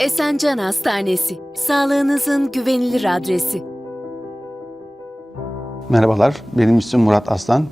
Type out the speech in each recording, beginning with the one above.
Esencan Hastanesi, sağlığınızın güvenilir adresi. Merhabalar, benim ismim Murat Aslan.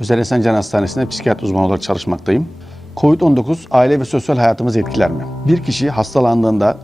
Özel Esencan Hastanesi'nde psikiyatri uzmanı olarak çalışmaktayım. Covid-19 aile ve sosyal hayatımızı etkiler mi? Bir kişi hastalandığında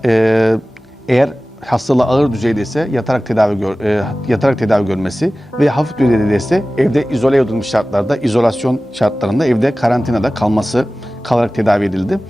eğer hastalığı ağır düzeydeyse yatarak tedavi gör, eee, yatarak tedavi görmesi ve hafif düzeydeyse evde izole edilmiş şartlarda, izolasyon şartlarında evde karantinada kalması kalarak tedavi edildi.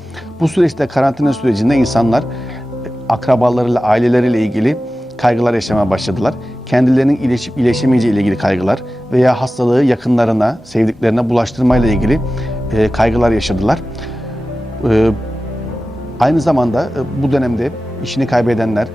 Bu süreçte karantina sürecinde insanlar akrabalarıyla, aileleriyle ilgili kaygılar yaşamaya başladılar. Kendilerinin iyileşip iyileşemeyeceği ile ilgili kaygılar veya hastalığı yakınlarına, sevdiklerine bulaştırmayla ilgili e, kaygılar yaşadılar. E, aynı zamanda e, bu dönemde işini kaybedenler,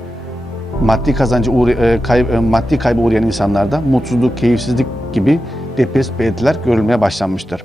maddi kazancı uğra- e, kay- e, maddi kaybı uğrayan insanlarda mutsuzluk, keyifsizlik gibi depresif belirtiler görülmeye başlanmıştır.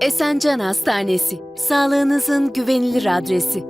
Esencan Hastanesi, sağlığınızın güvenilir adresi.